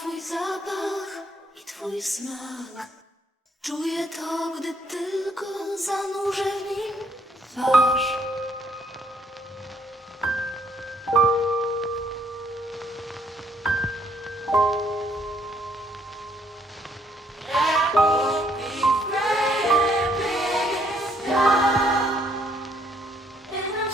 twój zapach i twój smak. Czuję to, gdy tylko zanurzę w nim twarz.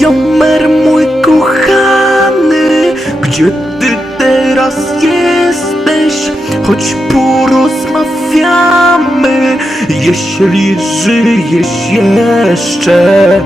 Jomer mój kochany, gdzie ty teraz jesteś? Choć porozmawiamy, jeśli żyjesz jeszcze.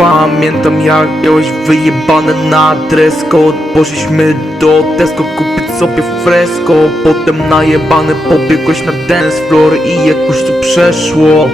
Pamiętam jak miałeś wyjebane na dresko. Poszliśmy do Tesco kupić sobie fresko. Potem najebany pobiegłeś na dance floor i jakoś to przeszło.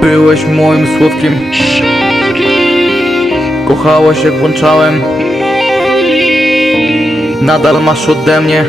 Byłeś moim słodkiem Kochałaś jak włączałem. Nadal masz ode mnie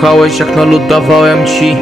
Kochałeś jak na lód dawałem ci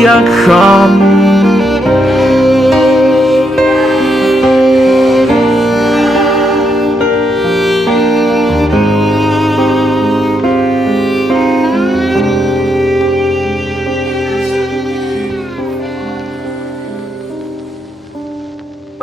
jak ham.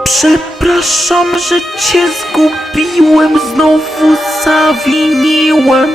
Przepraszam, że cię zgubiłem, znowu zawiniłem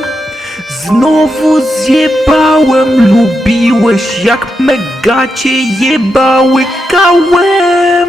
Znowu zjebałem, lubiłeś jak mega cię jebały kałem.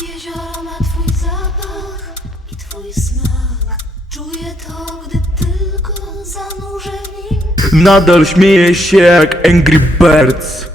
Jezioro ma twój zapach i twój smak. Czuję to, gdy tylko zanurzę w nim. Nadal śmieję się jak Angry Birds.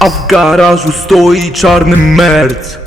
A w garażu stoi czarny merc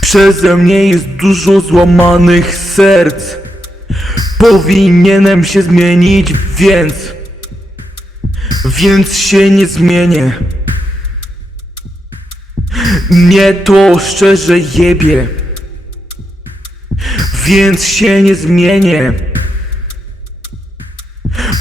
Przeze mnie jest dużo złamanych serc. Powinienem się zmienić, więc Więc się nie zmienię. Mnie to szczerze jebie. Więc się nie zmienię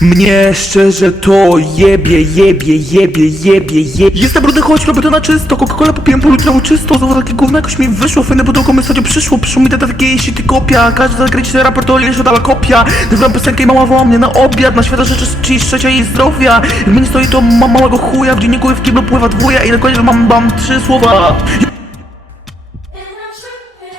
mnie szczerze to jebie, jebie, jebie, jebie, jebie. Jestem brudy, chodź, robię to na czysto. Coca-Cola popiłem pół litra czysto. Znowu takie gówno jakoś mi wyszło Fajne pudełko mi ostatnio przyszło. Przyszło mi te takie jeśli ty kopia Każdy zagraniczny raper to jeszcze dala kopia. Nagrałem piosenkę i mama woła mnie na obiad. Na świata rzeczy czyli trzecia jej zdrowia. Jak mnie nie stoi to mam małego chuja W dzienniku i w kiblu pływa dwuja. I na koniec mam, mam trzy słowa